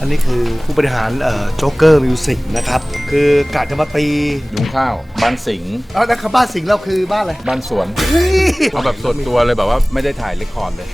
อันนี้คือผู้บริหารโจ๊กเกอร์มิวสิกนะครับ คือกะจะมาตียุงข้าวบ้านสิงห์เอ้านะครับบ้านสิงห์เราคือบ้านอะไรบ้านสวนเฮ้ยเอาแบบส่วนตัวเลยแบบว่าไม่ได้ถ่ายเรคคอร์ดเลย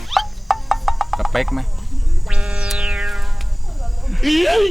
สเปคไหม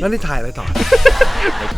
แล้วนี่ถ่ายอะไรต่อ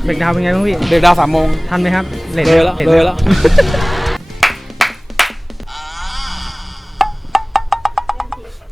เบรกดาวน์เป็นไงบ้างพี่ เด็กดาวสามโมงทันไหมครับเลทเลยแล้วทเลยแล้ว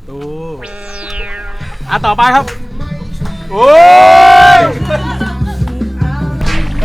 ดูอะต่อไปครับ โอ้ย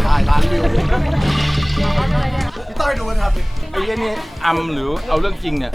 ถ่ายร้านวิวพี่ต้อยดูมันทำดิไอ้เหี้ยนี่อำหรือเอาเรื่องจริงเนี่ย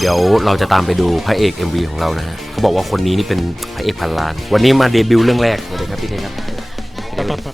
เดี๋ยวเราจะตามไปดูพระเอก MV ของเรานะฮะเขาบอกว่าคนนี้นี่เป็นพระเอกพันล้าน วันนี้มาเดบิวต์เรื่องแรกสวัสดีครับพี่เทครั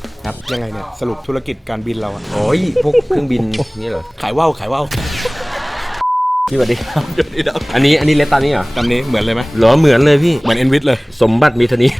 บ ครับ ยังไงเนี่ย สรุปธุรกิจการบินเราอะโอ้ยพวกเครื่องบินนี่เหรอขายว่าวขายว่าวพี่สวัสดีครับอันนี้อันนี้เลตตานี่เหรอตำนี้เหมือนเลยไหมเหรอเหมือนเลยพี่ เหมือนเอ็นวิทเลย สมบัติมีเท่านี้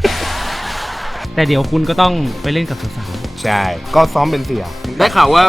แต่เดี๋ยวคุณก็ต้องไปเล่นกับสาวใช่ ก็ซ้อมเป็นเสีย ได้ข่าวว่า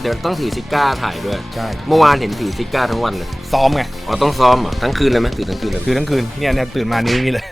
เดี๋ยวต้องถือซิก้าถ่ายด้วย ใช่ เมื่อวานเห็นถือซิก้าทั้งวันเลย ซ้อมไง อ๋อต้องซ้อมเหรอทั้งคืนเลยไหมถือทั้งคืนเลยคือทั้งคืนเนี่ยเนี่ยตื่นมานี้นี่เลย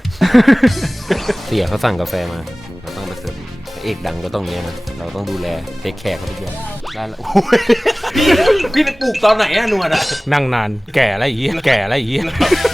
เสียเขาสั่งกาแฟมา เราต้องไปเสิร์ฟพระเอกดังก็ต้องเนี้ยนะ เราต้องดูแลเทคแคร์เขาทุกอย่างได้แล้วพี่พี่ไปปลูกตอนไหนอะหนวดอะนั่งนานแก่อะไรอีกแก่อะไรอีก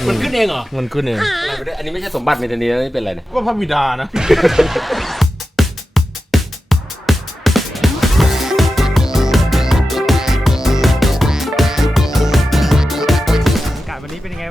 มันขึ้นเองเหรอมันขึ้นเองอะไรไม่ได้อันนี้ไม่ใช่สมบัติเมตานีนะนี่เป็นอะไรเนี่ยก็พระบิดานะ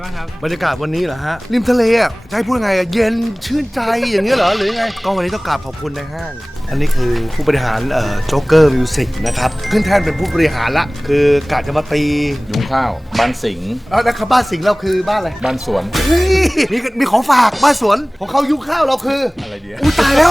บ้างครับ บรรยากาศวันนี้เหรอฮะริมทะเลอะจะให้พูดยังไงอะเย็นชื่นใจอย่างเงี้ยเหรอหรือยังไงก็วันนี้ต้องกราบขอบคุณในห้าง อันนี้คือผู้บริหารโจ๊กเกอร์มิวสิกนะครับขึ้นแท่นเป็นผู้บริหารละคือกะจะมาตียุงข้าวบ้านสิงห์เอ้านะครับบ้านสิงห์เราคือบ้านอะไร บ้านสวน เฮ้ยมีมีของฝากบ้านสวนของเขายุคข้าวเราคืออะไรเดียวอุ้ยตายแล้ว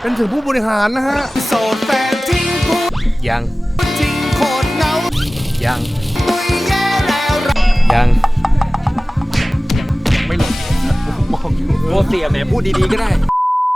เป็นถึงผู้บริหารนะฮะโสดแฟนทิ้งผู้ยัง ทิ้งโคตรเหงายัง ปุยแย่แล้วยัง โมเสียแหมพูดดีๆก็ได้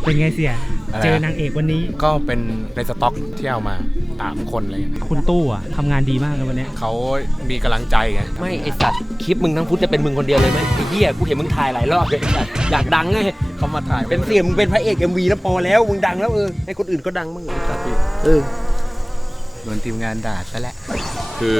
เป็นไงเสีย อะไรนะ เจอนางเอกวันนี้ ก็เป็นในสต็อกที่เอามาสามคนอะไรเงี้ยคุณตู้อะทำงานดีมากเลยวันเนี้ยเขามีกำลังใจไงไม่ไอสัตว์คลิปมึงทั้งพุทธจะเป็นมึงคนเดียวเลยไหมไอ้เหี้ยกูเห็นมึงถ่ายหลายรอบเลยไอ้สัตว์อยากดังไงเขามาถ่ายเป็นเสียมึงเป็นพระเอก MV แล้วพอแล้วมึงดังแล้วเออให้คนอื่นก็ดังบ้างไอ้สัตว์เออโดนทีมงานด่าซะแล้วคือ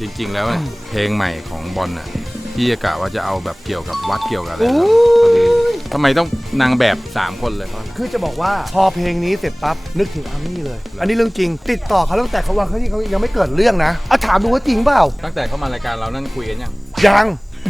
จริงๆแล้วเนี่ยเพลงใหม่ของบอลน่ะ พี่กะว่าจะเอาแบบเกี่ยวกับวัดเกี่ยวกับอะไรนะพอดีทำไมต้องนางแบบ3คนเลยเพราะอะไร คือจะบอกว่าพอเพลงนี้เสร็จปั๊บนึกถึงอาร์มี่เลย อันนี้เรื่องจริง ติดต่อเขาตั้งแต่เขาวันเขาที่เขายังไม่เกิดเรื่องนะเอาถามดูว่าจริงเปล่า ตั้งแต่เข้ามารายการเรานั่นคุยกันยัง ยัง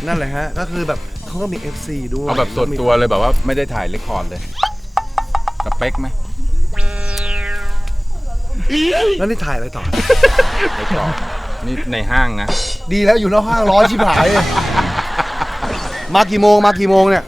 นั่นแหละฮะ ก็คือแบบเขาก็มี FC ด้วยเอาแบบส่วนตัวเลยแบบว่าไม่ได้ถ่ายเรคคอร์ดเลยสเปคไหมแล้วนี่ถ่ายอะไรต่อ เรคคอร์ด นี่ในห้างนะ ดีแล้วอยู่นอกห้างร้อนชิบหายเลยมากี่โมงมากี่โมงเนี่ย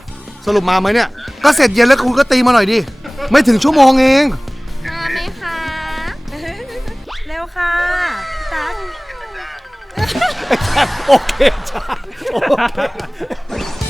สรุปมาไหมเนี่ย ก็เสร็จเย็นแล้วคุณก็ตีมาหน่อยดิ ไม่ถึงชั่วโมงเอง มาไหมคะ เร็วค่ะพี่ตั๊กโอเคจ้าโอเค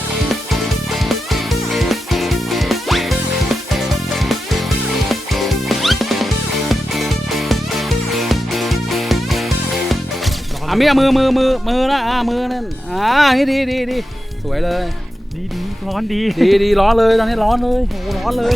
อะมีอะมือมือมือมือนะอ่ามือนั่นอ่านี่ดีดีดีสวยเลย ดีดีร้อนดี ดีดีร้อนเลยตอนนี้ร้อนเลยโหร้อนเลย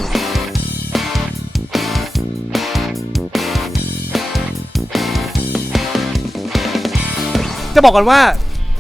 จะบอกกันว่า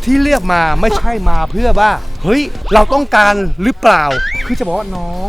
ที่เลือกมาไม่ใช่มาเพื่อว่า เฮ้ย เราต้องการหรือเปล่า คือจะบอกว่าน้อง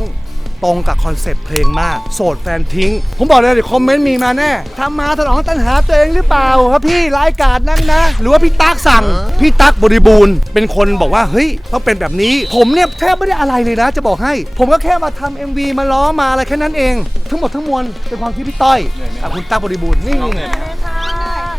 ตรงกับคอนเซปต์เพลงมาก โสดแฟนทิ้ง ผมบอกเลยเดี๋ยวคอมเมนต์มีมาแน่ทำมาถนองตัณหาตัวเองหรือเปล่าครับพี่รายการนั่งนะ หรือว่าพี่ตั๊กสั่ง พี่ตั๊กบริบูรณ์ เป็นคนบอกว่าเฮ้ยต้องเป็นแบบนี้ ผมเนี่ยแทบไม่ได้อะไรเลยนะ จะบอกให้ ผมก็แค่มาทำ MV มาล้อมาอะไรแค่นั้นเอง ทั้งหมดทั้งมวลเป็นความคิดพี่ต้อยกับคุณตั๊กบริบูรณ์นี่น้องเหนื่อยไหมเลยค่ะ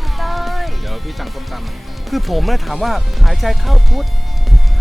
พี่เต้ยเดี๋ยวพี่สั่งส้มตำมาคือผมเนี่ยถามว่าหายใจเข้าพุทธ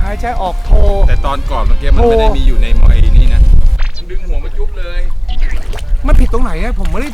หายใจออกโท แต่ตอนก่อนเมื่อกี้มันโอ้ไม่ได้มีอยู่ในม จุ๊บเลยมันผิดตรงไหนอะผมไม่ได้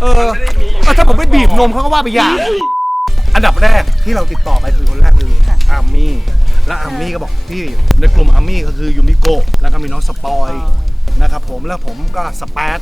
เออมันไม่ได้มีอยู่เออถ้าผมไปบีบนมเขาก็ว่าไปอย่างอันดับแรกที่เราติดต่อไปคือคนแรกคืออาร์มี่แล้วอาร์มี่ก็บอกพี่ในกลุ่มอาร์มี่ก็คือยูมิโกะแล้วก็มีน้องสปอย นะครับผมแล้วผมก็สเปซ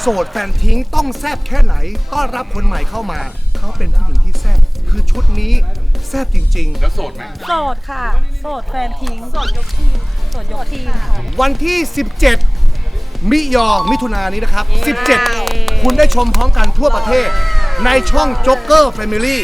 โสดแฟนทิ้งต้องแซบแค่ไหน ต้อนรับคนใหม่เข้ามา เขาเป็นผู้หญิงที่แซบคือชุดนี้แซบจริง แล้วโสดไหมโสดค่ะ โสดแฟนทิ้ง โสดยกทีม โสดยกทีมค่ะ ๆ วันที่ 17 มิยอมิถุนายนนี้นะครับ 17 คุณได้ชมพร้อมกันทั่วประเทศ ในช่องจ็อกเกอร์แฟมิลี่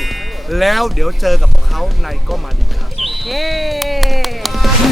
แล้วเดี๋ยวเจอกับพวกเขาในก็มาดีครับ เย้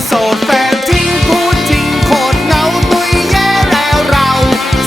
โสดแฟนทิ้งพูดจริงโคตรเหงาตุยแย่แล้วเรา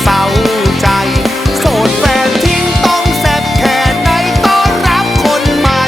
เศร้าใจ โสดแฟนทิ้งต้องแซบแค่ไหนต้อนรับคนใหม่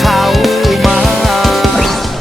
เข้ามา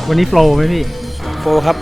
วันนี้โฟล์ไหมพี่โฟครับ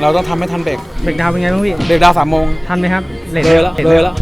เราต้องทำให้ทันเบรกเบรกดาวน์เป็นไงบ้างพี่ เบรกดาวสามโมงทันไหมครับเลทเลยแล้วทเลยแล้ว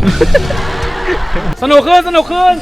สนุกขึ้นสนุกขึ้น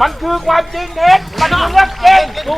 มันคือความจริงเท็จมันคือเรื่องจริงดู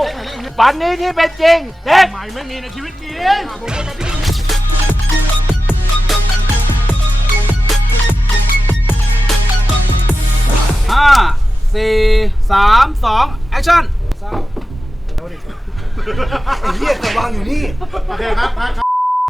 วันนี้ที่เป็นจริงเท็จห้าสี่สามสองแอคชั่นเฮียแต่วางอยู่นี่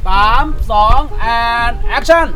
สามสองแอนแอคชั่น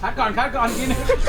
คัดก่อนคัดก่อนกินง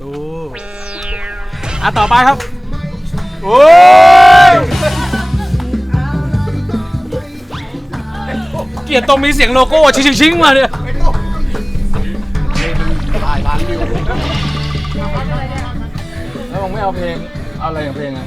ดูอะต่อไปครับ โอ้ เกลียดตรงมีเสียงโลโก้ชิงชิงๆมาเนี่ยแล้วมึงไม่เอาเพลง เอาอะไรอย่างเพลงอะ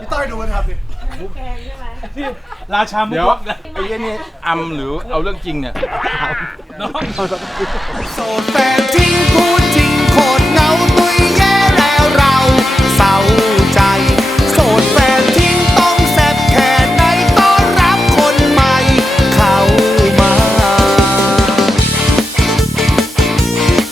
พี่ต้อยดูมันครับดิราชามุเดี๋ยวกไอ้เหี้ยนี่อำหรือเอาเรื่องจริงเนี่ย น้อง โสดแฟนทิ้งพูด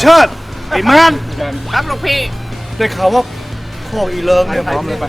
เชิดไอ้มันครับลูกพี่ ได้ข่าวว่าพ่ออีเลิงเนี่ยพร้อมเลยไป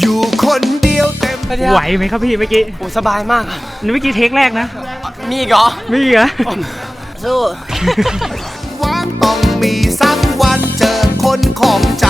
อยู่คนเดียวเต็มไหวไหมครับพี่เมื่อกี้โอ้สบายมากนี่เมื่อกี้เทคแรกนะ มีอีกเหรอไม่มีเหรอสู้หวางต้องมีสักวันเจอคนของใจ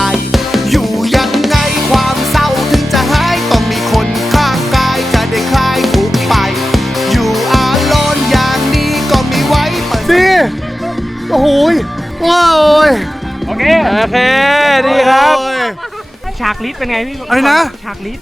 ากลิสเป็นไงพี่อะไรนะ ฉากลิส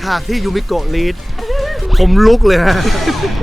ฉากที่ยูมิโกะลีดผมลุกเลยฮะ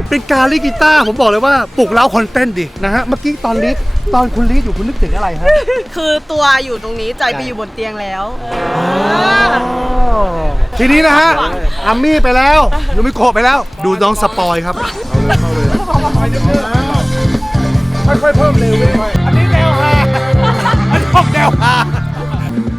เป็นการลีดกีตาร์ผมบอกเลยว่าปลุกเร้าคนเต้นดินะฮะ เมื่อกี้ตอนลีดตอนคุณลีดอยู่คุณนึกถึงอะไรฮะ คือตัวอยู่ตรงนี้ใจไปอยู่บนเตียงแล้ว ทีนี้นะฮะอามี่ไปแล้วยูมิโกะไปแล้ว ดูน้องสปอยครับ ค่อยๆเพิ่มเร็วไปหน่อยอันนี้แนวฮาอันนี้ออกแนวฮา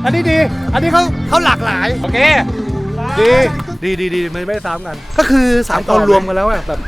อันนี้ดี อันนี้เขาเขาหลากหลาย โอเค ดีดีดีดีไม่ไม่ซ้ำกัน ก็คือสามคนรวมกันแล้วอะแบบ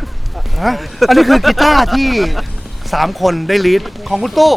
ฮะอันนี้คือกีตาร์ที่สามคนได้ลีดของคุณตู้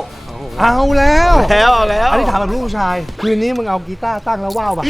เอาแล้วแล้วเอาแล้ว อันนี้ถามแบบลูกผู้ชาย คืนนี้มึงเอากีตาร์ตั้งแล้วว่าวปะ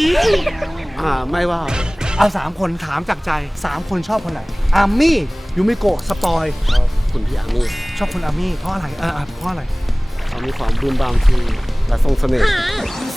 อ่าไม่ว่าเอาสามคนถามจากใจสามคนชอบคนไหนอาร์มี่ยูมิโกะสปอยคุณพี่อามี่ชอบคนอาร์มี่เพราะอะไรเออเออเพราะอะไร เขามีความบูมบามที่และทรงเสน่ห์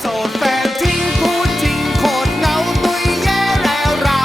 โสดแฟนทิ้งพูดจริงโคตรเหงาตุยแย่แล้วเรา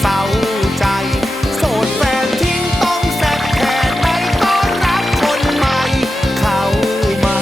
เศร้าใจ โสดแฟนทิ้งต้องแซบแค่ไหนต้อนรับคนใหม่ เข้ามา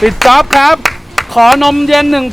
ปิดจ็อบครับ ขอนมเย็นหนึ่ง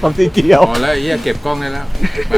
ความสีเขียว พอแล้วไอ้เหี้ยเก็บกล้องได้แล้ว ไป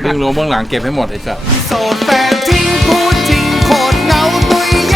เบื้องลงเบื้องหลังเก็บให้หมดไอ้สัส โสดแฟนทิ้งพูดจริงโคตรเหงาตุยย่